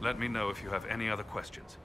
Let me know if you have any other questions.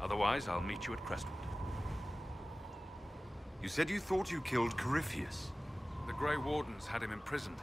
Otherwise, I'll meet you at Crestwood. You said you thought you killed Corypheus. The Grey Wardens had him imprisoned.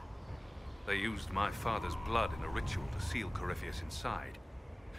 They used my father's blood in a ritual to seal Corypheus inside.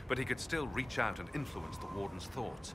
But he could still reach out and influence the Warden's thoughts.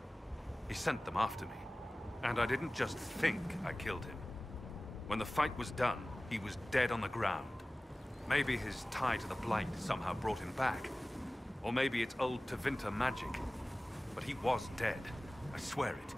He sent them after me. And I didn't just think I killed him. When the fight was done, he was dead on the ground. Maybe his tie to the Blight somehow brought him back. Or maybe it's old Tevinter magic. But he was dead. I swear it.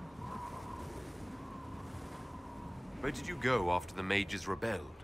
Where did you go after the mages rebelled?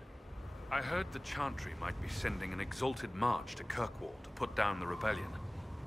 I heard the Chantry might be sending an exalted march to Kirkwall to put down the rebellion.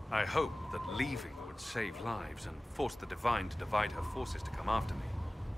I hoped that leaving would save lives and force the Divine to divide her forces to come after me.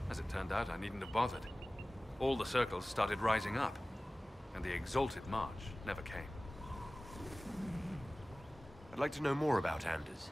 As it turned out, I needn't have bothered. All the circles started rising up, and the exalted march never came. I'd like to know more about Anders.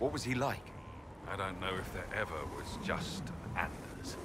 What was he like? I don't know if there ever was just Anders.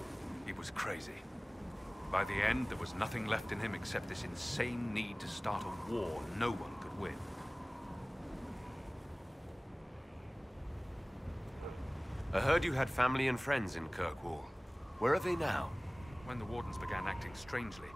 He was crazy. By the end, there was nothing left in him except this insane need to start a war no one could win. I heard you had family and friends in Kirkwall. Where are they now? When the Wardens began acting strangely,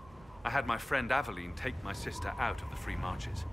I had my friend Aveline take my sister out of the Free Marches.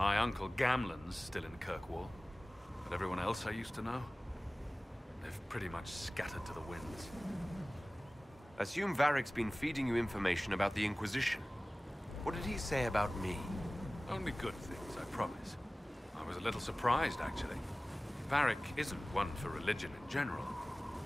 My uncle Gamlen's still in Kirkwall, but everyone else I used to know, they've pretty much scattered to the winds. Assume Varric's been feeding you information about the Inquisition. What did he say about me? Only good things, I promise. I was a little surprised, actually. Varric isn't one for religion in general,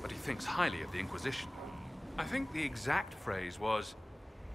but he thinks highly of the Inquisition. I think the exact phrase was,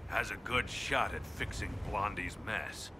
has a good shot at fixing Blondie's mess.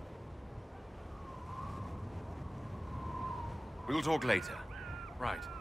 We'll talk later. Right.